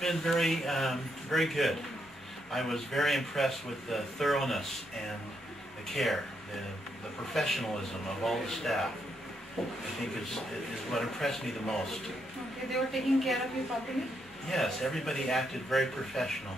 been very, um, very good. I was very impressed with the thoroughness and the care, the, the professionalism of all the staff. I think is, is what impressed me the most. Okay, they were taking care of you properly? Yes, everybody acted very professional.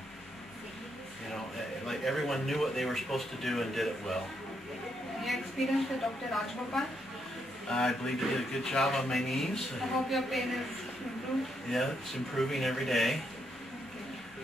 You know, eh, like everyone knew what they were supposed to do and did it well. Your experience with Dr. Rajgopal? I believe he did a good job on my knees. I hope your pain is improved. Yeah, it's improving every day.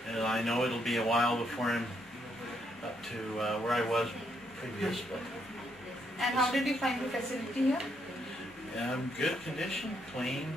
Okay. And I know it'll be a while before I'm up to uh, where I was previous, but And how did you find the facility here? um, good condition, clean.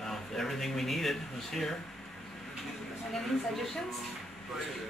Uh, everything we needed was here. And any suggestions?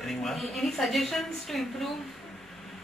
Anyway, Any, any suggestions to improve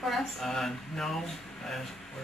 for us? uh, no. We're,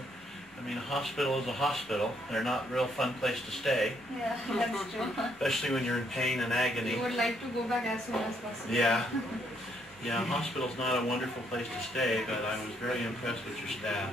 I mean, a hospital is a hospital. They're not a real fun place to stay, Yeah, that's true. especially when you're in pain and agony. You would like to go back as soon as possible. Yeah. Yeah, a hospital's not a wonderful place to stay, but I was very impressed with your staff.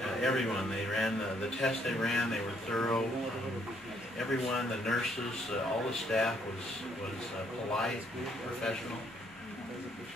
Uh, everyone, they ran the, the tests they ran, they were thorough. Um, everyone, the nurses, uh, all the staff was, was uh, polite, professional.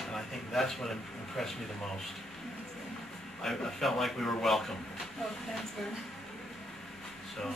And I think that's what impressed me the most. I, I felt like we were welcome, Oh, that's good. so.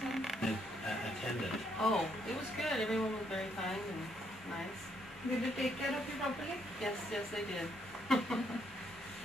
So, And, uh, attendant. Oh, it was good. Everyone was very kind and nice. Did they take care of you properly? Yes, yes, they did.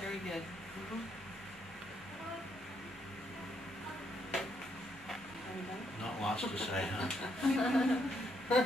very good. Mhm. Not lots to say, huh?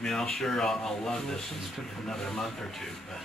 I mean, I'll sure, I'll, I'll love this in in another month or two, but,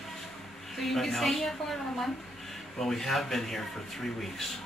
So you'll Right be staying here for a month? Well, we have been here for three weeks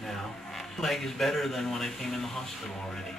now. Leg is better than when I came in the hospital already,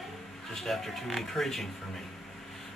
just after two weeks, encouraging for me.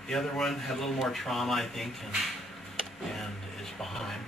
The other one had a little more trauma, I think, and, and is behind.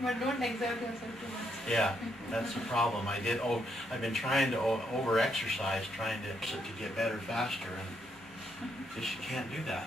But don't exert yourself too much. Yeah, that's the problem. I did, oh, I've been trying to over-exercise, trying to, to get better faster, and just you can't do that.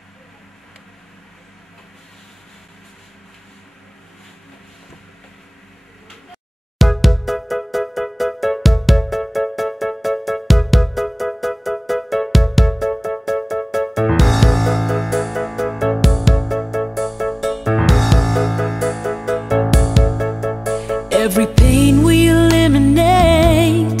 Every pain we eliminate,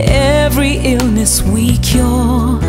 every illness we cure,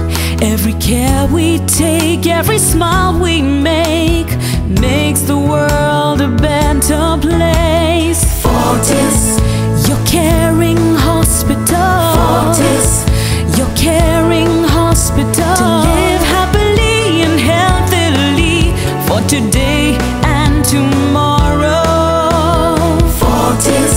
every care we take, every smile we make makes the world a better place.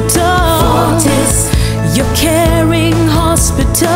Hospital. Fortis, your caring hospital.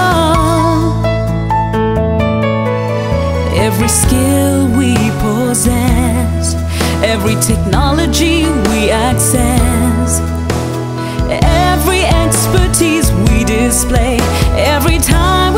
Every skill we possess, every technology we access, every expertise we display, every time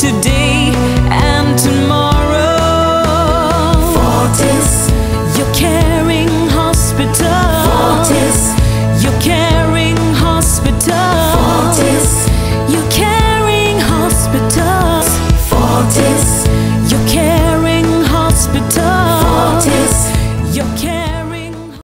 today.